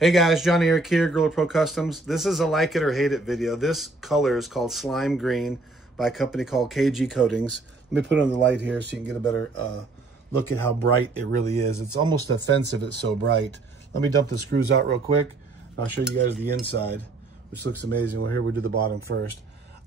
Hey guys, Johnny Eric here, Gorilla Pro Customs. This is a like it or hate it video. This color is called Slime Green by a company called KG Coatings. Let me put it on the light here so you can get a better uh, look at how bright it really is. It's almost offensive, it's so bright. Let me dump the screws out real quick. I'll show you guys the inside, which looks amazing. Well, here we do the bottom first.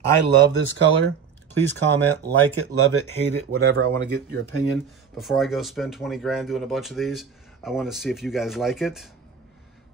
I love this color. Please comment, like it, love it, hate it, whatever. I want to get your opinion. Before I go spend 20 grand doing a bunch of these, I want to see if you guys like it.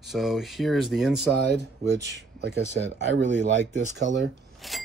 So here is the inside, which, like I said, I really like this color,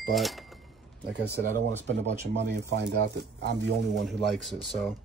but like I said, I don't want to spend a bunch of money and find out that I'm the only one who likes it. So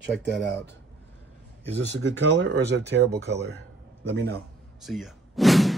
check that out. Is this a good color or is it a terrible color? Let me know. See ya.